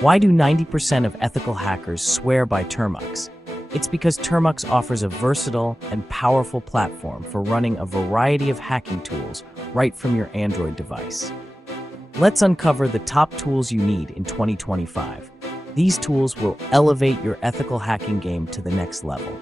Why do 90% of ethical hackers swear by Termux? It's because Termux offers a versatile and powerful platform for running a variety of hacking tools right from your Android device. Let's uncover the top tools you need in 2025. These tools will elevate your ethical hacking game to the next level.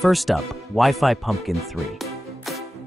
First up, Wi-Fi Pumpkin 3.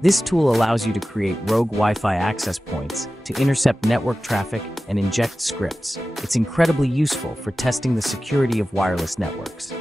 This tool allows you to create rogue Wi-Fi access points to intercept network traffic and inject scripts. It's incredibly useful for testing the security of wireless networks.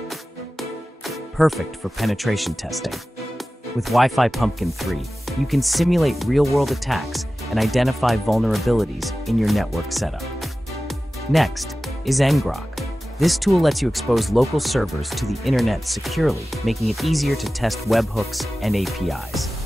Perfect for penetration testing. With Wi-Fi Pumpkin 3, you can simulate real-world attacks and identify vulnerabilities in your network setup. Next is ngrok. This tool lets you expose local servers to the internet securely, making it easier to test webhooks and APIs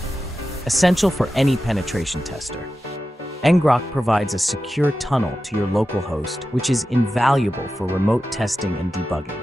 essential for any penetration tester. ngrok provides a secure tunnel to your local host, which is invaluable for remote testing and debugging.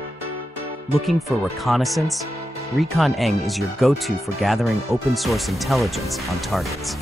Looking for reconnaissance? ReconNG is your go-to for gathering open-source intelligence on targets.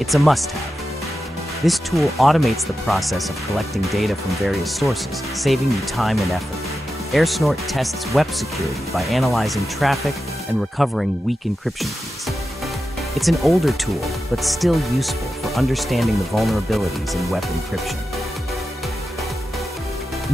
It's a must-have. This tool automates the process of collecting data from various sources, saving you time and effort. AirSnort tests web security by analyzing traffic and recovering weak encryption keys. It's an older tool, but still useful for understanding the vulnerabilities in web encryption.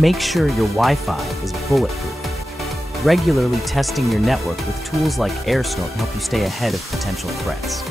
Make sure your Wi-Fi is bulletproof. Regularly testing your network with tools like AirSnort help you stay ahead of potential threats.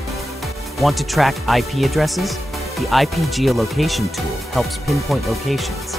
Want to track IP addresses? The IP geolocation tool helps pinpoint locations.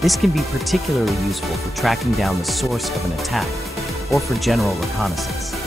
This can be particularly useful for tracking down the source of an attack or for general reconnaissance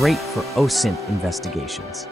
great for OSINT investigations.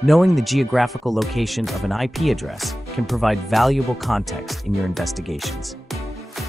Knowing the geographical location of an IP address can provide valuable context in your investigations.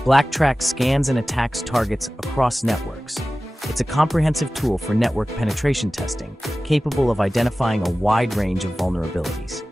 Blacktrack scans and attacks targets across networks. It's a comprehensive tool for network penetration testing, capable of identifying a wide range of vulnerabilities.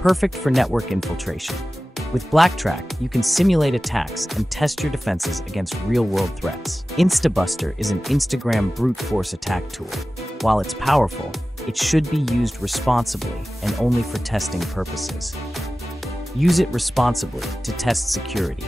Perfect for network infiltration. With Blacktrack, you can simulate attacks and test your defenses against real-world threats. Instabuster is an Instagram brute force attack tool. While it's powerful, it should be used responsibly and only for testing purposes. Use it responsibly to test security.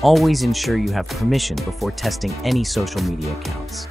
Always ensure you have permission before testing any social media accounts.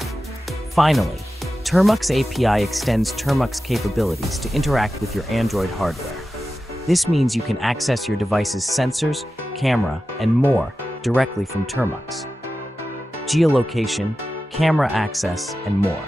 Finally, Termux API extends Termux capabilities to interact with your Android hardware. This means you can access your device's sensors, camera, and more directly from Termux. Geolocation, camera access, and more.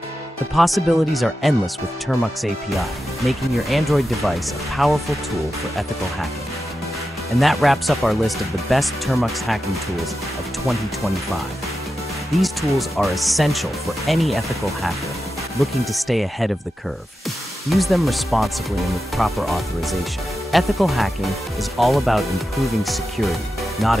The possibilities are endless with Termux API, making your Android device a powerful tool for ethical hacking. And that wraps up our list of the best Termux hacking tools of 2025. These tools are essential for any ethical hacker looking to stay ahead of the curve. Use them responsibly and with proper authorization. Ethical hacking is all about improving security, not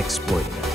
exploiting it.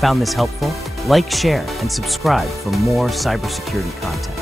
Found this helpful? Like, share, and subscribe for more cybersecurity content.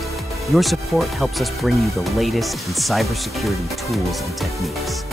Your support helps us bring you the latest in cybersecurity tools and techniques.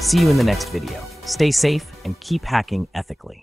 See you in the next video. Stay safe and keep hacking ethically.